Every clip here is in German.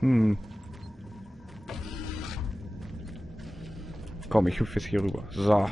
Hm. Komm, ich hüpfe jetzt hier rüber. So.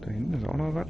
Da hinten ist auch noch was.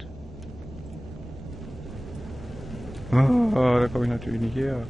Ah, da komme ich natürlich nicht her.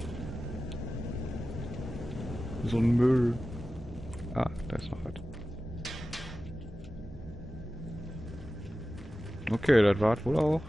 So ein Müll. Ah, da ist noch was. Okay, das war wohl auch.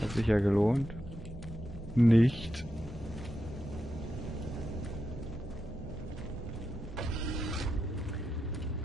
Hat sich ja gelohnt. Nicht.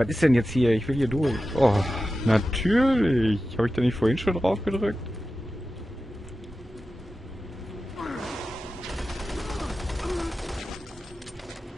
Was ist denn jetzt hier? Ich will hier durch. Oh, natürlich. Habe ich da nicht vorhin schon drauf gedrückt?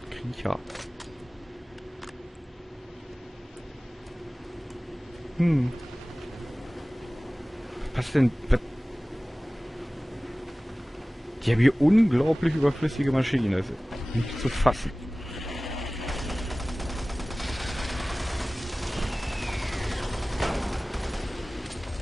Kriecher. Hm. Was denn? Die haben hier unglaublich überflüssige Maschinen. Das ist nicht zu fassen.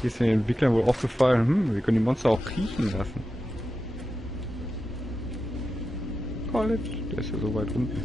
Hier ist den Entwicklern wohl aufgefallen, hm, wir können die Monster auch kriechen lassen. College, der ist ja so weit unten.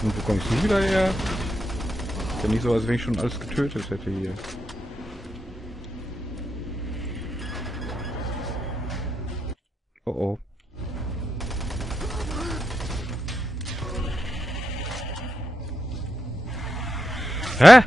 Und wo kommst du wieder her? Ist ja nicht so, als wenn ich schon alles getötet hätte hier. Hä?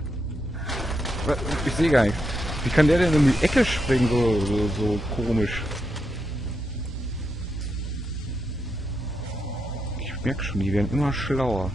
Ich sehe gar nicht. Wie kann der denn in die Ecke springen, so, so, so komisch? Ich merke schon, die werden immer schlauer.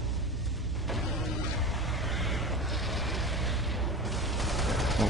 Oh.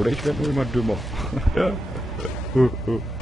Oder ich werde nur immer dümmer.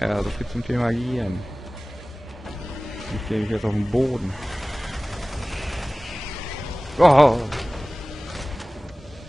Ja, so viel zum Thema Agieren. Ich gehe jetzt auf den Boden. Oh.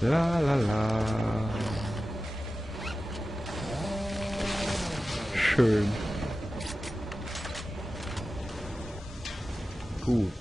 La la la. Schön. Gut.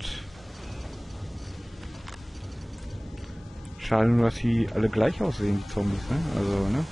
Schade nur, dass sie alle gleich aussehen, die Zombies, ne? Also, ne?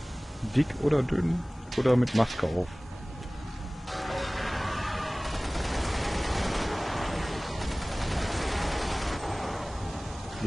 Dick oder dünn oder mit Maske auf.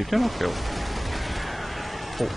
Er noch? Ja. Oh.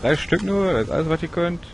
Drei Stück nur, das ist alles, was ihr könnt.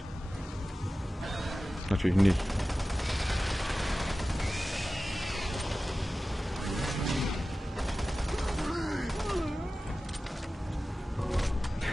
Natürlich nicht.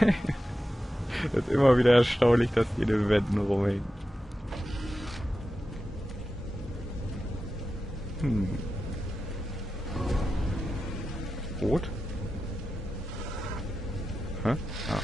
das ist immer wieder erstaunlich, dass die in den Wänden rumhängen. Hm. Rot? Hä? Ah.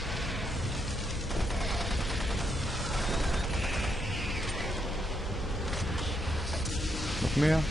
Noch mehr?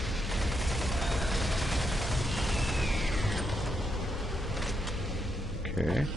Okay.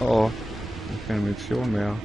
Oh, keine Munition mehr.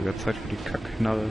Wieder Zeit für die Kackknarre.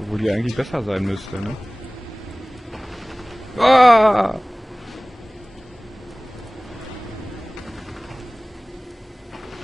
Obwohl die eigentlich besser sein müsste, ne? Ah!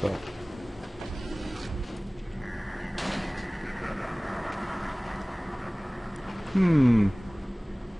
So. Hm.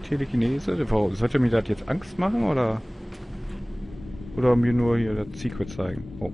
Telekinese? Sollte mir das jetzt Angst machen, oder? Oder mir nur hier das Secret zeigen? Oh.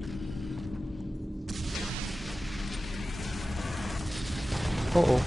Oh oh.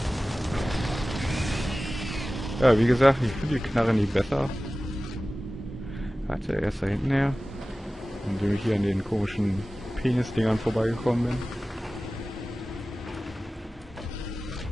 Ja, wie gesagt, ich finde die Knarre nie besser. Warte, erst da hinten her. Indem ich hier an den komischen Penis-Dingern vorbeigekommen bin.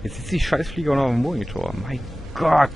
Jetzt sitzt die Scheißflieger auch noch am Monitor. Mein Gott!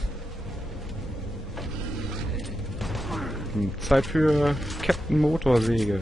Hm, Zeit für Captain Motorsäge.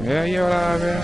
Wer hier oder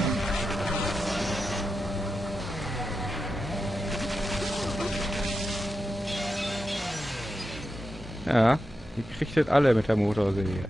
Ja, ihr kriegt jetzt alle mit der Motorsäge.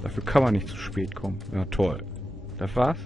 Dafür kann man nicht zu spät kommen. Ja, toll. Das war's?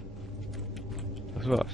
Das war's.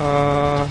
Ah,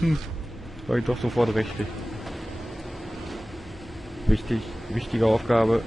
Hm. War ich doch sofort richtig. Wichtig, wichtige Aufgabe.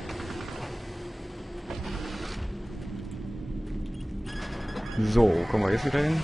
So, kommen wir jetzt wieder hin.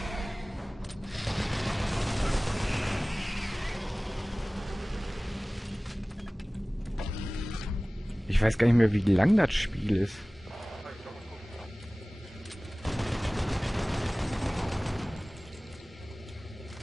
Ich weiß gar nicht mehr, wie lang das Spiel ist.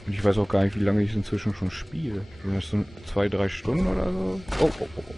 Und ich weiß auch gar nicht, wie lange ich inzwischen schon spiele. Sind das so zwei, drei Stunden oder so? Oh, oh, oh, oh.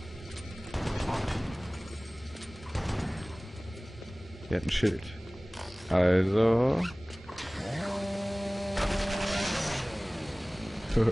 Der hat ein Schild. Also...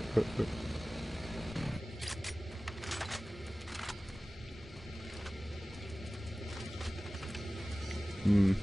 hm.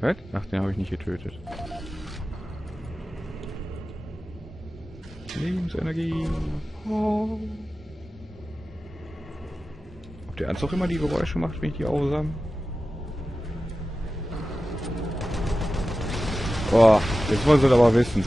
Was? Ach, den habe ich nicht getötet. Lebensenergie. Oh. Ob der Anzug immer die Geräusche macht, wenn ich die aufsam? Oh, jetzt wollen sie aber wissen.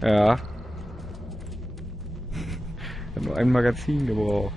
Ja. Ich habe nur ein Magazin gebraucht.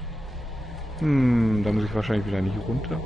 Hm, da muss ich wahrscheinlich wieder nicht runter.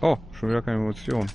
Oh, schon wieder keine Emotion.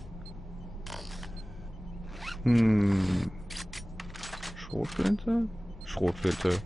Hm. Schrotflinte? Schrotflinte.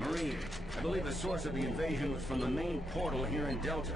Marine, I believe the source of the invasion was from the main portal here in Delta.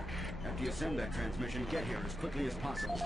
After you send that transmission, get here as quickly as possible.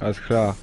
Alles klar.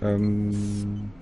Ähm.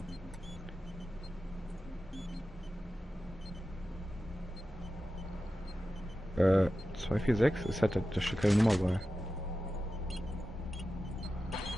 Äh, 246 ist halt, da steht keine Nummer bei.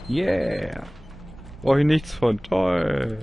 Yeah! Brauche ich nichts von, toll!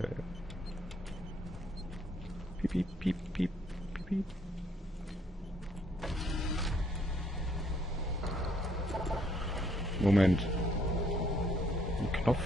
Piep, piep, piep, piep, piep, piep. Moment. Einen Knopf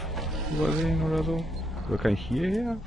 übersehen oder so? Oder kann ich hierher?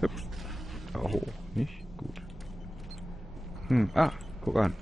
Hüpf. Hoch. Nicht? Gut. Hm, ah, guck an.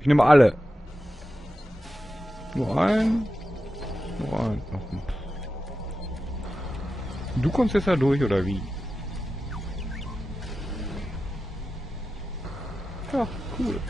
Ich nehme alle. Nur ein. Nur ein. Ach. Du kommst jetzt da durch, oder wie? Ja, cool.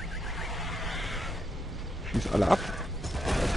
Schieß alle ab.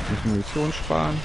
Muss Munition sparen.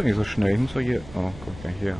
Doch nicht so schnell hin zu hier. Oh, kommt ja hier.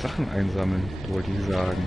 Sachen einsammeln, wollte ich sagen.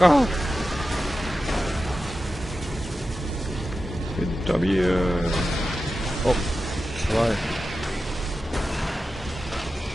Ah! Hinter mir! Oh, zwei.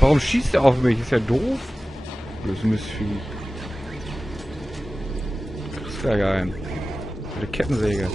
Warum schießt er auf mich? Ist ja doof. Das Mistvieh. Kriegst gleich ein. Mit der Kettensäge.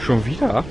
Schon wieder?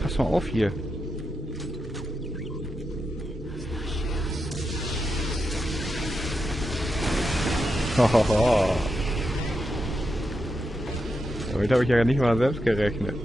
Pass mal auf hier. Hohoho. Damit habe ich ja nicht mal selbst gerechnet.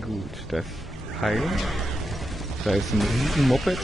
Gut, das heilt. Da ist ein Riesen-Moped.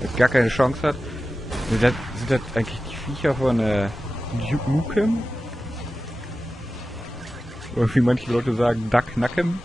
Das gar keine Chance hat. Sind das, sind das eigentlich die Viecher von äh, Nukem? Oder wie manche Leute sagen, Duck Nukem?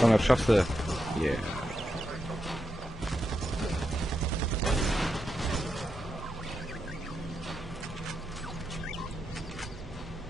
Komm, das schaffst du. Yeah.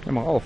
Hör mal auf.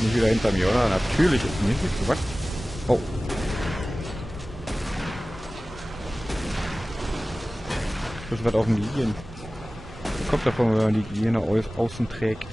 Nicht wieder hinter mir, oder? Natürlich ist nicht. Was? Oh. Das wird auf dem Gehirn. Kommt davon, wenn man die au außen trägt.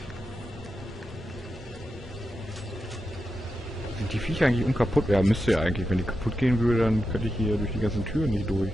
Sind die Viecher eigentlich unkaputt? Ja, müsste ja eigentlich. Wenn die kaputt gehen würde, dann könnte ich hier durch die ganzen Türen nicht durch.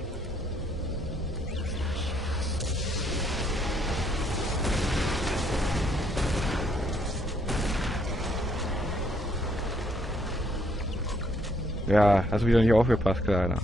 Ja, hast du wieder nicht aufgepasst, Kleiner.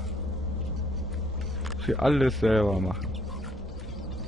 Muss hier alles selber machen.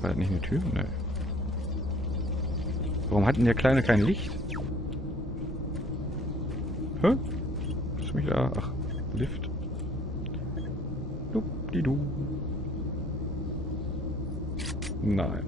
War das nicht eine Tür? Ne. Warum hat denn der Kleine kein Licht? Hä? Ist mich da? Ach, Lift. Dupdidu. Nein.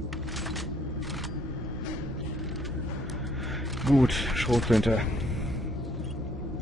Gut, Schrotflinte.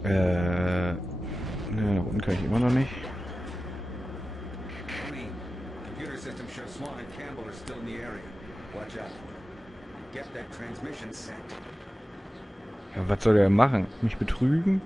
Äh. Ne, nach unten kann ich immer noch nicht. Green, computer system shows Swan and Campbell are still in the area. Watch out. Get that transmission set. Ja, was soll der machen? Mich betrügen?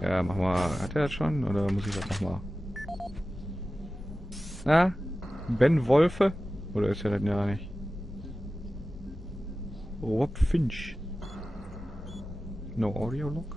Ja, mach mal. Hat er das schon? Oder muss ich das nochmal? Ah? Ben Wolfe? Oder ist er das ja nicht? Rob Finch. No Audio Log?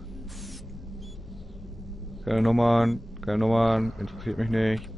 Keine Nummern, keine Nummern, interessiert mich nicht.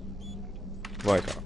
Weiter.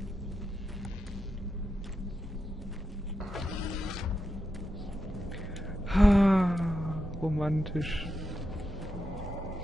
Romantisch.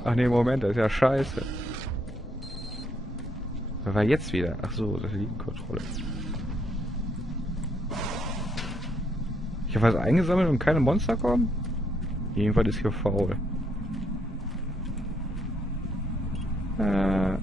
Ach nee, Moment, das ist ja scheiße. Was war jetzt wieder? Ach so, das Liegenkontrolle. Ich habe was eingesammelt und keine Monster kommen? Jedenfalls ist hier faul. Äh.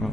Oh.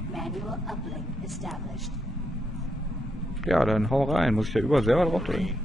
Ja, dann hau rein. Muss ich ja über selber drauf drücken? Green,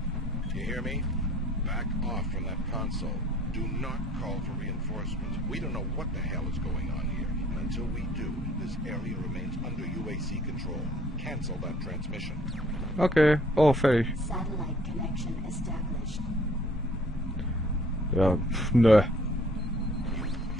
you hear me? Back off from that console. Do not call for reinforcements. We don't know what the hell is going on here. And until we do, this area remains under UAC control. Cancel that transmission. Okay. Oh, fertig. Satellite connection established. Nö.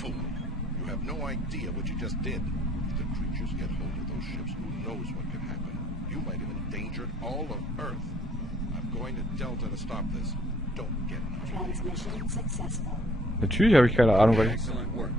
You have no idea what you just did. If the creatures get hold of those ships, who knows what could happen? You might have endangered all of Earth. I'm going to Delta to stop this. Don't get me. Transmission successful. Natürlich habe ich keine Ahnung, was ich Excellent work.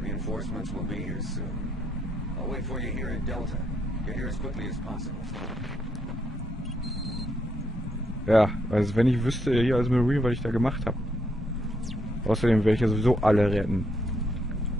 Reinforcements will be here soon. I'll wait for you here at Delta. Get here as quickly as possible. Ja, also wenn ich wüsste hier als Marine, was ich da gemacht habe. Außerdem werde ich ja sowieso alle retten.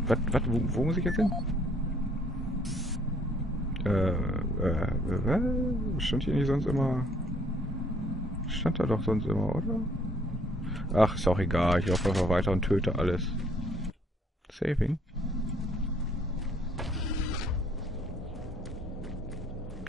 Was, was, wo, wo muss ich jetzt hin? Äh, äh, äh, stand hier nicht sonst immer... Stand da doch sonst immer, oder? Ach, ist auch egal. Ich laufe einfach weiter und töte alles. Saving.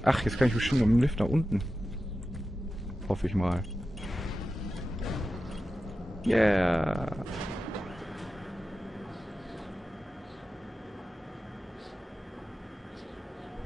Ach, jetzt kann ich bestimmt mit dem Lift nach unten. Hoffe ich mal. Yeah.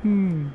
Hm.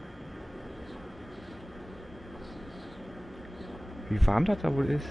Wie warm das da wohl ist?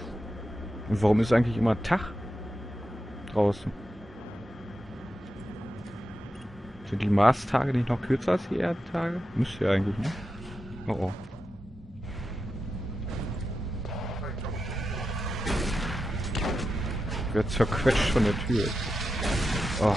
Und warum ist eigentlich immer Tag draußen? Sind die Mars-Tage nicht noch kürzer als die Erdtage? Müsste ja eigentlich, ne? Oh oh. Wird zerquetscht von der Tür. Oh.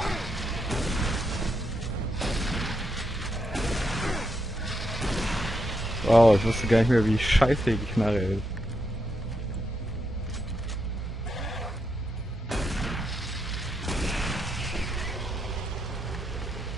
Wow, ich wusste gar nicht mehr, wie scheiße die Knarre ist.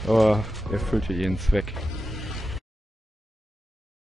Aber erfüllte ihren Zweck.